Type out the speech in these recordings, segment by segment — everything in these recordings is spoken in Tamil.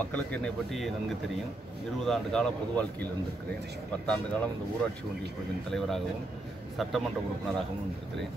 மக்களுக்கு என்னை பற்றி நன்கு தெரியும். இருபது ஆண்டு கால பொது வாழ்க்கையில் இருந்திருக்கிறேன். பத்தாண்டு காலம் இந்த ஊராட்சி ஒன்றிய குழுவின் தலைவராகவும் சட்டமன்ற உறுப்பினராகவும் இருந்திருக்கிறேன்.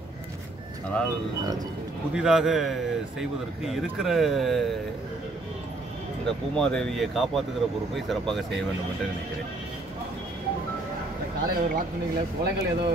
ஆனால் புதிதாக செய்வதற்கு இருக்கிற இந்த பூமாதேவியை காப்பாற்றுகிற பொறுப்பை சிறப்பாக செய்ய வேண்டும் என்று நினைக்கிறேன். காலையில் ஒரு வாக்கு பண்ணீங்களா குளங்கள் ஏதோ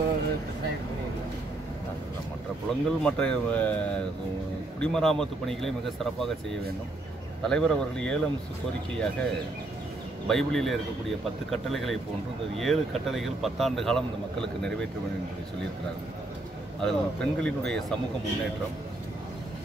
மற்ற குளங்கள் மற்ற குடிமராமத்து பணிகளை மிக சிறப்பாக செய்ய வேண்டும். தலைவர் அவர்கள் ஏழு அம்ச கோரிக்கையாக பைபிளில் இருக்கக்கூடிய பத்து கட்டளைகளை போன்று இந்த ஏழு கட்டளைகள் பத்தாண்டு காலம் இந்த மக்களுக்கு நிறைவேற்ற வேண்டும் என்று சொல்லியிருக்கிறார்கள். அதில் பெண்களினுடைய சமூக முன்னேற்றம்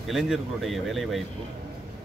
இளைஞர்களுடைய வேலைவாய்ப்பு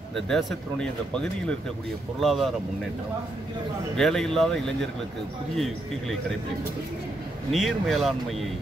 இந்த தேசத்தினுடைய இந்த பகுதியில் இருக்கக்கூடிய பொருளாதார முன்னேற்றம் வேலையில்லாத இளைஞர்களுக்கு புதிய யுக்திகளை கடைபிடிப்பது நீர் மேலாண்மையை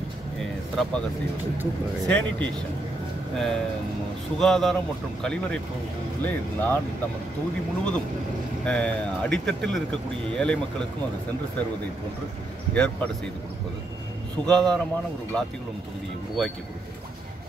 சிறப்பாக செய்வது சேனிடேஷன் சுகாதாரம் மற்றும் கழிவறை பொருட்களே நான் நம்ம தொகுதி முழுவதும் அடித்தட்டில் இருக்கக்கூடிய ஏழை மக்களுக்கும் அது சென்று சேர்வதை போன்று ஏற்பாடு செய்து கொடுப்பது சுகாதாரமான ஒரு விளாத்திகுளம் தொகுதியை உருவாக்கி கொடுப்பது.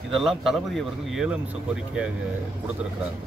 இதெல்லாம் தளபதி அவர்கள் ஏழு அம்ச கோரிக்கையாக கொடுத்திருக்கிறார்.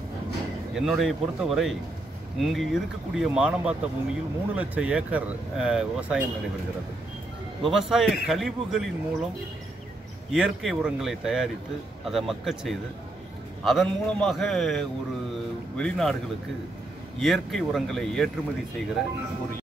என்னுடைய பொறுத்தவரை இங்கு இருக்கக்கூடிய மானம்பாத்த பூமியில் மூணு லட்சம் ஏக்கர் விவசாயம் நடைபெறுகிறது. விவசாய கழிவுகளின் மூலம் இயற்கை உரங்களை தயாரித்து அதை மக்கச் செய்து அதன் மூலமாக ஒரு வெளிநாடுகளுக்கு இயற்கை உரங்களை ஏற்றுமதி செய்கிற ஒரு